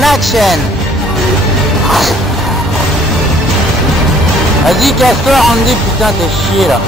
action. Vas-y casse-toi Randy putain t'es chier là.